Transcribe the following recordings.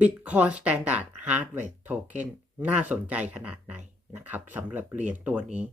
Bitcoin Standard Hardware Token น่าสนใจขนาดไหนนะครับสำหรับเหรียญตัวนี้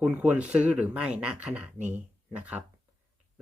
คุณควรซื้อหรือไม่ณขนาดนี้นะครับ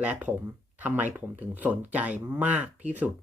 และผมทำไมผมถึงสนใจมากที่สุด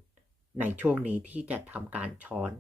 ในช่วงนี้ที่จะทำการช้อน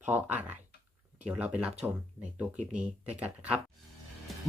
เพราะอะไร เดี๋ยวเราไปรับชมในตัวคลิปนี้ด้วยกันนะครับ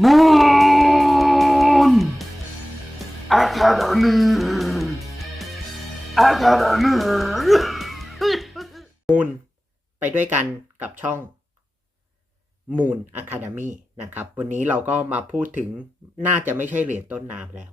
Moon Academy Academy มููลไปด้วยกันกับช่อง Moon Academy นะครับ วันนี้เราก็มาพูดถึงน่าจะไม่ใช่เหรียญต้นน้ำแล้ว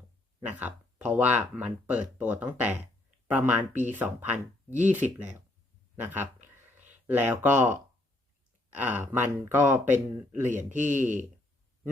นะครับ เพราะว่ามันเปิดตัวตั้งแต่ประมาณปี 2020 แล้วนะครับ แล้วก็มันก็เป็นเหรียญที่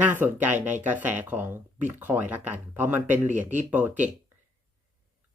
น่าสนใจในกระแสของ Bitcoin ละกัน เพราะมันเป็นเหรียญที่โปรเจกต์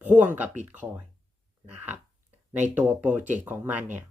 พ่วงกับ Bitcoin นะครับ ในตัวโปรเจกต์ของมันเนี่ย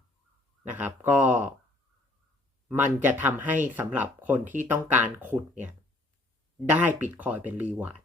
นะครับก็มันจะทำให้สำหรับคนที่ต้องการขุดเนี่ยได้บิตคอยเป็นรีวาร์ด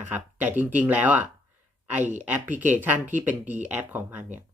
นะครับแต่จริงๆแล้วอะไอแอปพลิเคชันที่เป็น D แอปของมันเนี่ย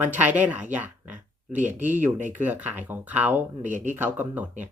มันใช้ได้หลายอย่างนะเหรียญที่อยู่ในเครือข่ายของเขาเหรียญที่เขากำหนดเนี่ย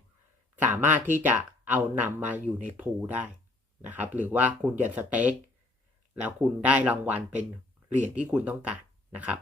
สามารถที่จะเอานำมาอยู่ในพูได้นะครับ หรือว่าคุณจะสเต็กแล้วคุณได้รางวัลเป็นเหรียญที่คุณต้องการ นะครับ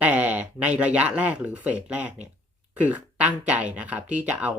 แต่ในระยะแรกหรือเฟสแรกเนี่ยคือตั้งใจนะครับที่จะเอา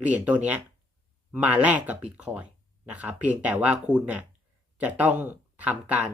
เหรียญตัวเนี้ยมาแลกกับบิตคอยนะครับ เพียงแต่ว่าคุณเนี่ยจะต้องทำการ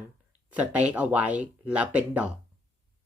สเต็กเอาไว้แล้วเป็นดอก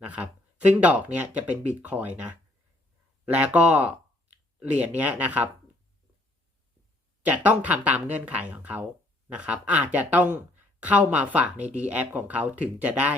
นะครับ ซึ่งดอกเนี้ยจะเป็นบิตคอยนะ แล้วก็เหรียญเนี้ยนะครับ จะต้องทำตามเงื่อนไขของเขานะครับ อาจจะต้องเข้ามาฝากใน D แอปของเขาถึงจะได้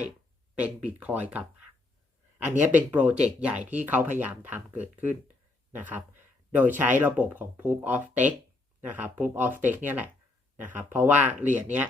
เป็นบิตคอยกลับ อันนี้เป็นโปรเจกต์ใหญ่ที่เขาพยายามทำเกิดขึ้นนะครับ โดยใช้ระบบของ Proof of Stake นะครับ Proof of Stake เนี่ยแหละนะครับ เพราะว่าเหรียญเนี้ย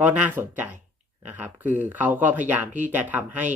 ก็น่าสนใจนะครับ คือเขาก็พยายามที่จะทำให้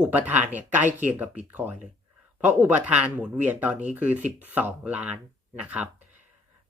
อุปทานเนี่ยใกล้เคียงกับบิตคอยเลย เพราะอุปทานหมุนเวียนตอนนี้คือ 12 ล้านนะครับ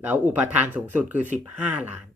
แล้วอุปทานสูงสุดคือ 15 ล้าน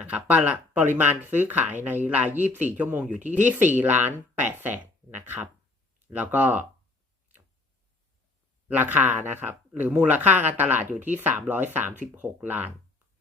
นะครับปรปริมาณซื้อขายในราย 24 ชั่วโมงอยู่ที่ที่4ล้าน8แสนนะครับ แล้วก็ ราคานะครับ หรือมูลค่าการตลาดอยู่ที่ 336 ล้าน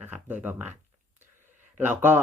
นะครับ โดยประมาณ แล้วก็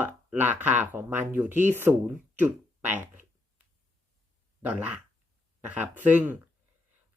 ราคาของมันอยู่ที่ 0.8 ดอลลาร์นะครับ ซึ่ง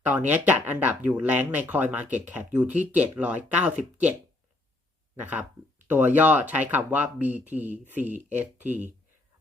ตอนนี้จัดอันดับอยู่แรงใน Coin Market Cap อยู่ที่ 797 นะครับ ตัวย่อใช้คำว่า BTCST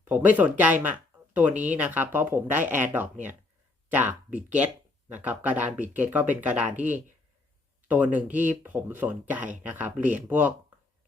ผมไม่สนใจมาตัวนี้นะครับ เพราะผมได้ AirDrop เนี่ย จาก BitGet นะครับ กระดาน BitGet ก็เป็นกระดานที่ตัวหนึ่งที่ผมสนใจนะครับ เหรียญพวก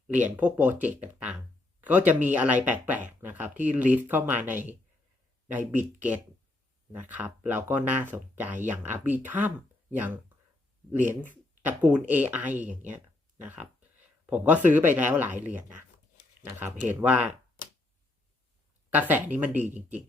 เหรียญพวกโปรเจกต์ต่างๆ ก็จะมีอะไรแปลกๆนะครับ ที่ลิสต์เข้ามาในใน BitGet นะครับ แล้วก็น่าสนใจอย่าง Arbitrum อย่างเหรียญตระกูล AI อย่างเงี้ยนะครับ ผมก็ซื้อไปแล้วหลายเหรียญนะนะครับ เห็นว่ากระแสนี้มันดีจริง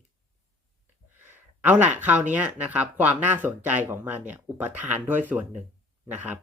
ๆ เอาละคราวนี้นะครับ ความน่าสนใจของมันเนี่ย อุปทานด้วยส่วนหนึ่งนะครับ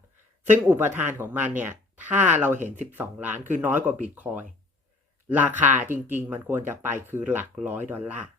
ซึ่งอุปทานของมันเนี่ย ถ้าเราเห็น 12 ล้านคือน้อยกว่าบิตคอยราคาจริง ๆ มันควรจะไปคือหลักร้อยดอลลาร์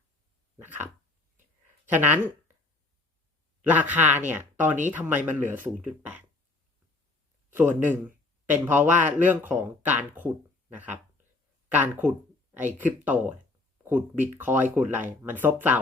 นะครับ ฉะนั้นราคาเนี่ย ตอนนี้ทำไมมันเหลือ 0.8 ส่วนหนึ่ง เป็นเพราะว่าเรื่องของการขุดนะครับ การขุดไอ้คริปโต ขุดบิตคอยขุดอะไร มันซบเซา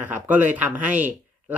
นะครับ ก็เลยทำให้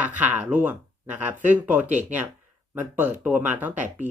ราคาร่วงนะครับ ซึ่งโปรเจกต์เนี่ยมันเปิดตัวมาตั้งแต่ปี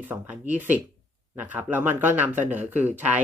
2020 นะครับ แล้วมันก็นำเสนอคือใช้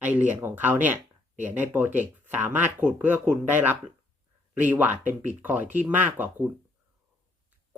ไอเหรียญของเขาเนี่ย เหรียญในโปรเจกต์สามารถขุดเพื่อคุณได้รับรีวาร์ดเป็นบิตคอยที่มากกว่าคุณ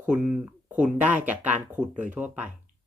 คุณคุณได้จากการขุดโดยทั่วไป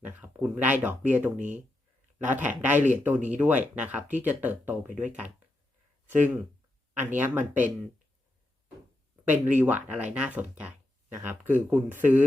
นะครับ คุณได้ดอกเบี้ยตรงนี้ แล้วแถมได้เหรียญตัวนี้ด้วยนะครับ ที่จะเติบโตไปด้วยกัน ซึ่งอันนี้มันเป็นเป็นรีวาร์ดอะไรน่าสนใจนะครับ คือคุณซื้อ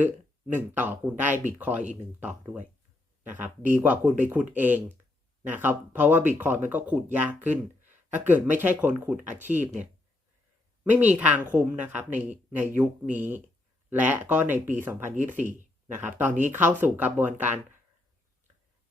หนึ่งต่อคุณได้บิตคอยอีกหนึ่งต่อด้วยนะครับ ดีกว่าคุณไปขุดเองนะครับ เพราะว่าบิตคอยมันก็ขุดยากขึ้น ถ้าเกิดไม่ใช่คนขุดอาชีพเนี่ย ไม่มีทางคุ้มนะครับในในยุคนี้ และก็ในปี 2024 นะครับ ตอนนี้เข้าสู่กระบวนการ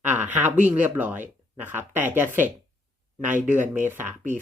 อ่าฮาร์วิ่งเรียบร้อยนะครับ แต่จะเสร็จในเดือนเมษาปี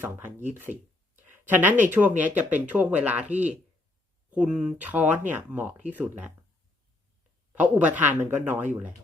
2024 ฉะนั้นในช่วงนี้จะเป็นช่วงเวลาที่คุณช้อนเนี่ยเหมาะที่สุดแล้ว เพราะอุปทานมันก็น้อยอยู่แล้ว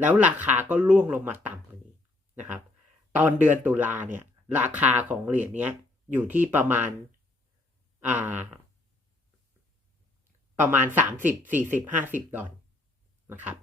แล้วราคาก็ล่วงลงมาต่ำกว่านี้นะครับ ตอนเดือนตุลาเนี่ย ราคาของเหรียญเนี้ยอยู่ที่ประมาณอ่าประมาณสามสิบสี่สิบห้าสิบดอล นะครับ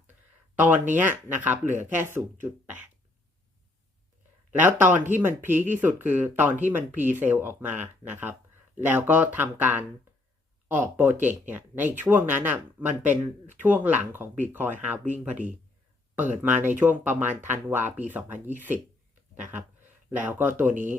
ตอนนี้นะครับ เหลือแค่ศูนย์จุดแปดแล้วตอนที่มันพีคที่สุดคือตอนที่มันพีเซลออกมานะครับ แล้วก็ทำการออกโปรเจกต์เนี่ย ในช่วงนั้นอะ มันเป็นช่วงหลังของ Bitcoin Halving พอดี เปิดมาในช่วงประมาณธันวาปี 2020 นะครับ แล้วก็ตัวนี้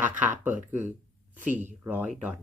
ราคาเปิดคือ 400 ดอล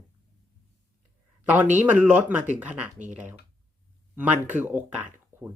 ตอนนี้มันลดมาถึงขนาดนี้แล้ว มันคือโอกาสของคุณ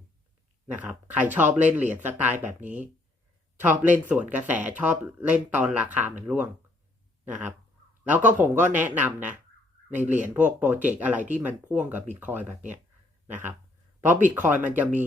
นะครับ ใครชอบเล่นเหรียญสไตล์แบบนี้ ชอบเล่นสวนกระแสชอบเล่นตอนราคามันร่วงนะครับ แล้วก็ผมก็แนะนำนะ ในเหรียญพวกโปรเจกต์อะไรที่มันพ่วงกับบิตคอยแบบเนี้ยนะครับ เพราะบิตคอยมันจะมี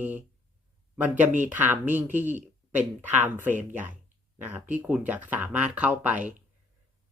มันจะมีไทมมิ่งที่เป็นไทม์เฟรมใหญ่นะครับ ที่คุณจะสามารถเข้าไป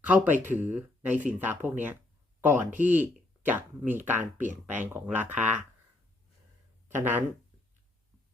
เข้าไปถือในสินทรัพย์พวกนี้ก่อนที่จะมีการเปลี่ยนแปลงของราคา ฉะนั้น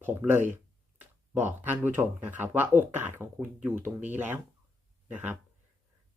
ผมเลยบอกท่านผู้ชมนะครับ ว่าโอกาสของคุณอยู่ตรงนี้แล้วนะครับ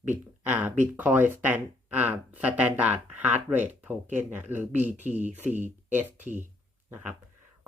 บิตอ่าบิตคอยสแตนอ่าสแตนดาร์ดฮาร์ดเรทโทเค็นเนี่ยหรือ BTCST นะครับ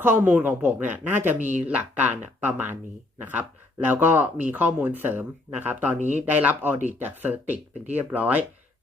ข้อมูลของผมเนี่ยน่าจะมีหลักการประมาณนี้นะครับ แล้วก็มีข้อมูลเสริมนะครับ ตอนนี้ได้รับออดิตจากเซอร์ติกเป็นที่เรียบร้อย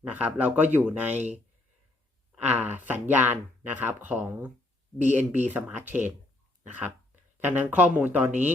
นะครับ เราก็อยู่ในอ่าสัญญาณนะครับของ BNB Smart Chain นะครับฉะนั้นข้อมูลตอนนี้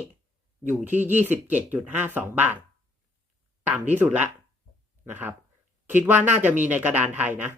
อยู่ที่ 27.52 บาท ต่ำที่สุดละนะครับ คิดว่าน่าจะมีในกระดานไทยนะ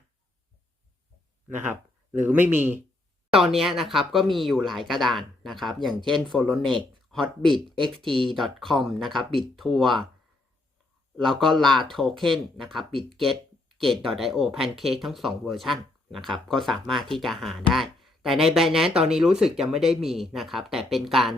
นะครับ หรือไม่มีตอนนี้นะครับก็มีอยู่หลายกระดานนะครับ อย่างเช่น f o l o n e x Hotbit xt.com นะครับ Bittour แล้วก็ La Token นะครับ BitGet Gate.io Pancake ทั้ง 2 เวอร์ชันนะครับ ก็สามารถที่จะหาได้ แต่ใน Binance ตอนนี้รู้สึกจะไม่ได้มีนะครับ แต่เป็นการ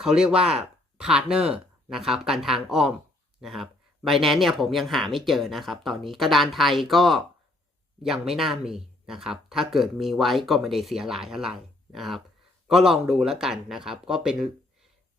เขาเรียกว่าพาร์ทเนอร์นะครับการทางอ้อมนะครับ Binance เนี่ยผมยังหาไม่เจอนะครับ ตอนนี้กระดานไทยก็ยังไม่น่ามีนะครับ ถ้าเกิดมีไว้ก็ไม่ได้เสียหลายอะไรนะครับ ก็ลองดูแล้วกันนะครับ ก็เป็น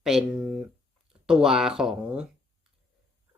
เป็นตัวของ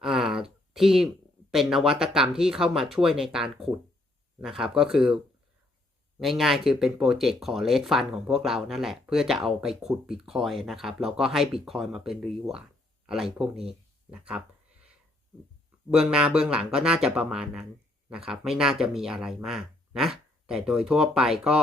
อ่าที่เป็นนวัตกรรมที่เข้ามาช่วยในการขุดนะครับ ก็คือ ง่ายๆ คือเป็นโปรเจกต์ขอเลดฟันของพวกเรานั่นแหละ เพื่อจะเอาไปขุดบิตคอยนะครับเราก็ให้บิตคอยมาเป็นรีวาร์ดอะไรพวกนี้นะครับ เบื้องหน้าเบื้องหลังก็น่าจะประมาณนั้นนะครับ ไม่น่าจะมีอะไรมากนะ แต่โดยทั่วไปก็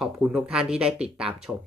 ขอบคุณทุกท่านที่ได้ติดตามชม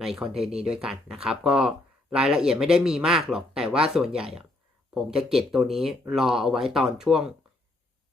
ในคอนเทนต์นี้ด้วยกันนะครับ ก็รายละเอียดไม่ได้มีมากหรอก แต่ว่าส่วนใหญ่ผมจะเก็บตัวนี้รอเอาไว้ตอนช่วง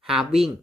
halving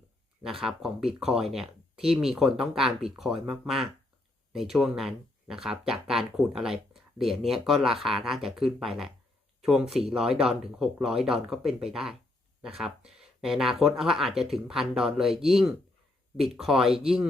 นะครับของ Bitcoin เนี่ย ที่มีคนต้องการ Bitcoin มากๆ ในช่วงนั้นนะครับ จากการขุดอะไร เหรียญเนี้ยก็ราคาน่าจะขึ้นไปแหละ ช่วง 400 ดอลถึง 600 ดอลก็เป็นไปได้นะครับ ในอนาคตก็อาจจะถึงพันดอลเลยยิ่ง Bitcoin ยิ่ง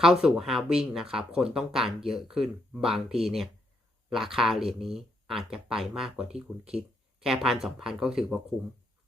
เข้าสู่ halving นะครับ คนต้องการเยอะขึ้นบางทีเนี่ย ราคาเหรียญนี้อาจจะไปมากกว่าที่คุณคิด แค่พันสองพันก็ถือว่าคุ้ม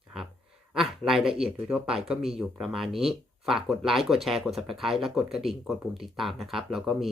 นะครับอะรายละเอียดโดยทั่วไปก็มีอยู่ประมาณนี้ ฝากกดไลค์กดแชร์กด subscribe และกดกระดิ่งกดปุ่มติดตามนะครับ แล้วก็มี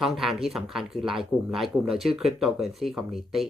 ช่องทางที่สำคัญคือไลน์กลุ่มไลน์กลุ่มเราชื่อ Cryptocurrency Community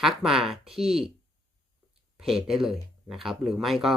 ทักมาที่เพจได้เลยนะครับ หรือไม่ก็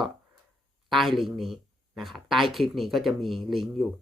ใต้ลิงก์นี้นะครับ ใต้คลิปนี้ก็จะมีลิงก์อยู่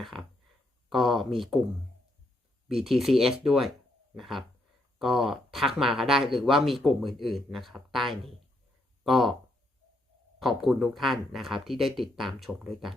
นะครับ ก็มีกลุ่ม BTCS ด้วยนะครับ ก็ทักมาก็ได้หรือว่ามีกลุ่มอื่น ๆนะครับ ใต้นี้ก็ ขอบคุณทุกท่านนะครับ ที่ได้ติดตามชมด้วยกัน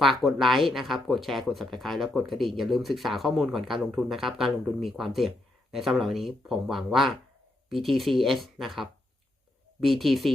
ฝากกดไลค์นะครับ กดแชร์ กด subscribe แล้วกดกระดิ่งอย่าลืมศึกษาข้อมูลก่อนการลงทุนนะครับ การลงทุนมีความเสี่ยงและสำหรับวันนี้ผมหวังว่า BTCS นะครับ BTC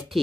ST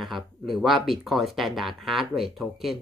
นะครับ หรือว่า Bitcoin Standard Hard Rate Token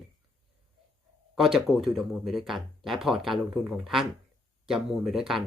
ก็จะ go to the moon ไปด้วยกัน และพอร์ตการลงทุนของท่าน จะมูนไปด้วยกัน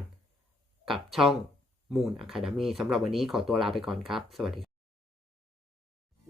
กับช่อง Moon Academy สำหรับวันนี้ขอตัวลาไปก่อนครับ สวัสดี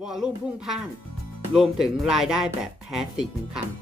วอลลุ่มพุ่งพ่าน รวมถึงรายได้แบบ Passive Income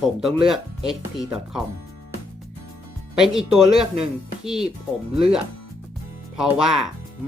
ผมต้องเลือก xp.com เป็นอีกตัวเลือกหนึ่งที่ผมเลือก เพราะว่า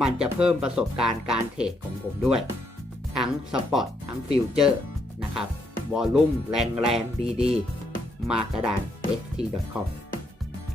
มันจะเพิ่มประสบการณ์การเทรดของผมด้วย ทั้งสปอตทั้งฟิวเจอร์นะครับวอลลุ่มแรงแรงดีๆ มากระดาน xt.com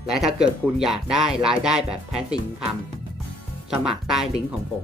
และถ้าเกิดคุณอยากได้รายได้แบบ passive income สมัครใต้ลิงก์ของผม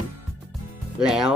แล้ว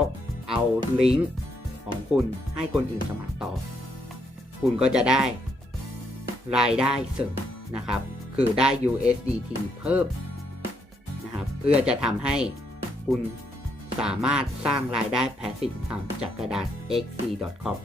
เอาลิงก์ของคุณให้คนอื่นสมัครต่อ คุณก็จะได้รายได้เสริมนะครับ คือได้ USDT เพิ่มนะครับ เพื่อจะทำให้คุณสามารถสร้างรายได้ passive income จากกระดาษ xc.com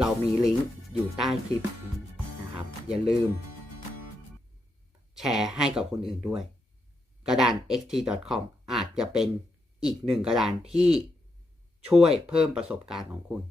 เรามีลิงก์อยู่ใต้คลิปนี้นะครับ อย่าลืม แชร์ให้กับคนอื่นด้วย กระดาน xt.com อาจจะเป็นอีกหนึ่งกระดานที่ ช่วยเพิ่มประสบการณ์ของคุณ